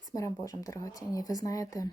З миром Божим, дорогоцінні. Ви знаєте,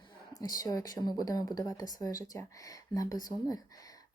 що якщо ми будемо будувати своє життя на безумних,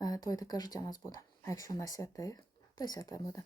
е, то і таке життя у нас буде. А якщо на святих, то й святе буде.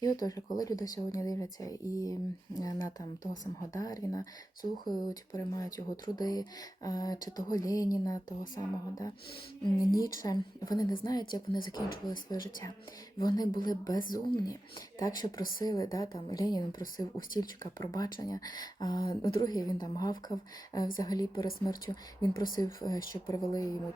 І отож, коли люди сьогодні дивляться і е, на там того самого Дарвіна, слухають, переймають його труди, е, чи того Леніна, того самого да, Ніче, вони не знають, як вони закінчували своє життя. Вони були безумні, так що просили, да, там Ленін просив у стільчика пробачення, а другий він там гавкав е, взагалі перед смертю. Він просив, щоб привели йому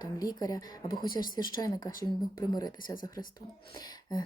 там лікаря або хоча ж священика, щоб він міг примиритися за Христом.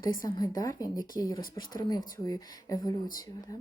Той самий Дарвін, який розпространив цю еволюцію, да,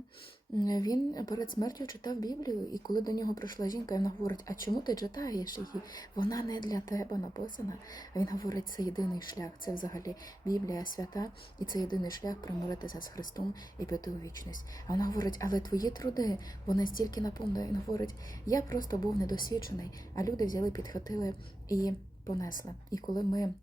він перед смертю читав Біблію, і коли до нього прийшла жінка, вона говорить: А чому ти читаєш її? Вона не для тебе написана. Він говорить, це єдиний шлях, це взагалі Біблія свята, і це єдиний шлях примиритися з Христом і піти у вічність. А вона говорить, але твої труди, вони стільки наповнили. Він говорить, я просто був недосвідчений, а люди взяли, підхватили і понесли. І коли ми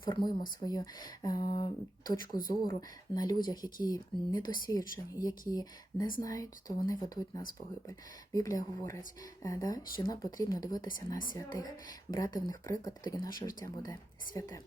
формуємо свою е, точку зору на людях, які недосвідчені, які не знають, то вони ведуть нас в погибель. Біблія говорить, е, да, що нам потрібно дивитися на святих, брати в них приклад, тоді наше життя буде святе.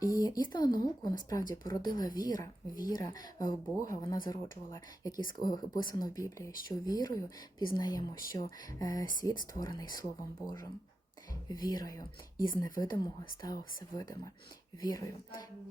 І істинну науку насправді породила віра, віра в Бога. Вона зароджувала, як і описано в Біблії, що вірою пізнаємо, що е, світ створений Словом Божим вірою. Із невидимого стало все видиме вірою.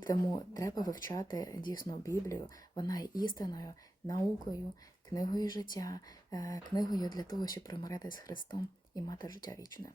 Тому треба вивчати дійсно Біблію. Вона є істиною, наукою, книгою життя, е, книгою для того, щоб примиритися з Христом і мати життя вічне.